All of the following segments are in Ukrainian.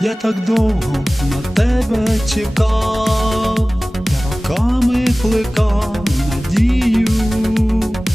Я так довго на тебе чекав, я роками плекав надію,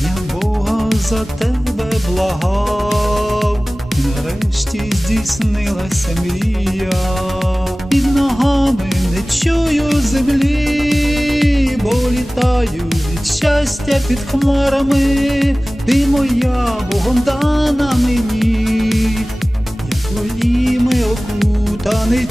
я Бога за тебе благав, і нарешті здійснилася мрія, під ногами не чую землі, бо літаю від щастя під хмарами, ти моя Богом дана мені.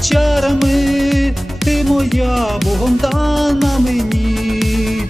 Чарами, ти моя Богом дана мені,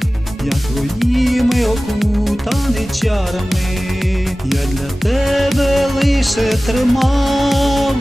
я твоїми окутаний чарами, я для тебе лише тримав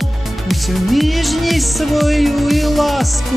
усю ніжність свою і ласку,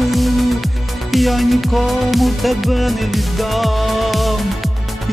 я нікому тебе не віддам.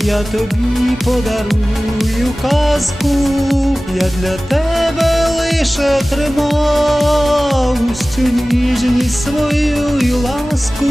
Я тобі подарую казку, я для тебе лише тримав ніжність свою і ласку,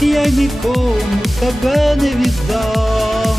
я нікому тебе не віддам,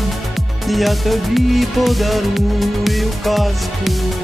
я тобі подарую казку.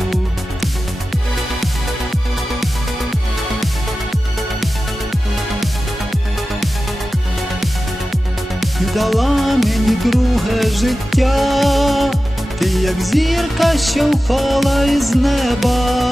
Дала мені друге життя, ти як зірка, що впала із неба,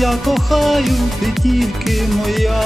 я кохаю, ти тільки моя,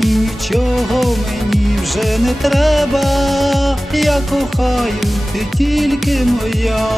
і нічого мені вже не треба, я кохаю, ти тільки моя,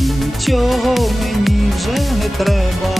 і нічого мені вже не треба.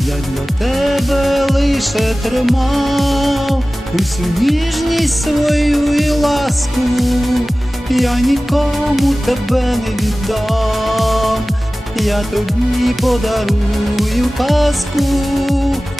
Я для тебе лише тримав усю ніжність свою і ласку, я нікому тебе не віддам, я тобі подарую казку,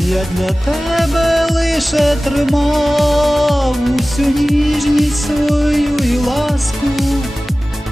я для тебе лише тримав усю ніжність свою і ласку,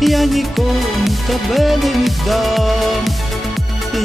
я нікому тебе не віддам.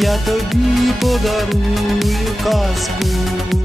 Я тобі подарую казку.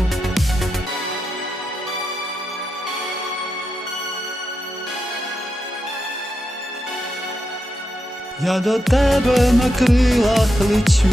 Я до тебе на крилах лечу,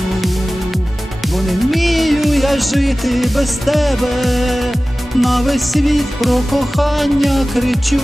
бо не вмію я жити без тебе, на весь світ про кохання кричу,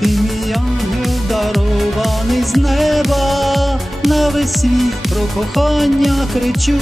ти мій ангел дарований з неба, на весь світ про кохання кричу,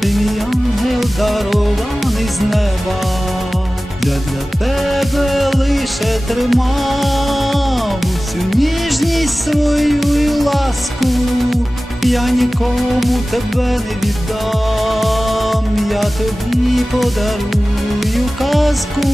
ти мій ангел дарований з неба, я для тебе лише тримав усю ніжність свою я нікому тебе не віддам, я тобі подарую казку,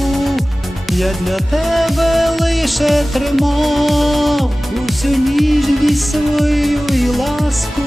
я для тебе лише тримав усю ніжність свою і ласку,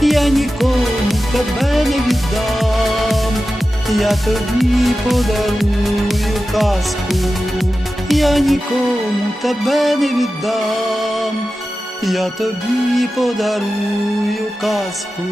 я нікому тебе не віддам, я тобі подарую казку, я нікому тебе не віддам, я тобі подарую казку.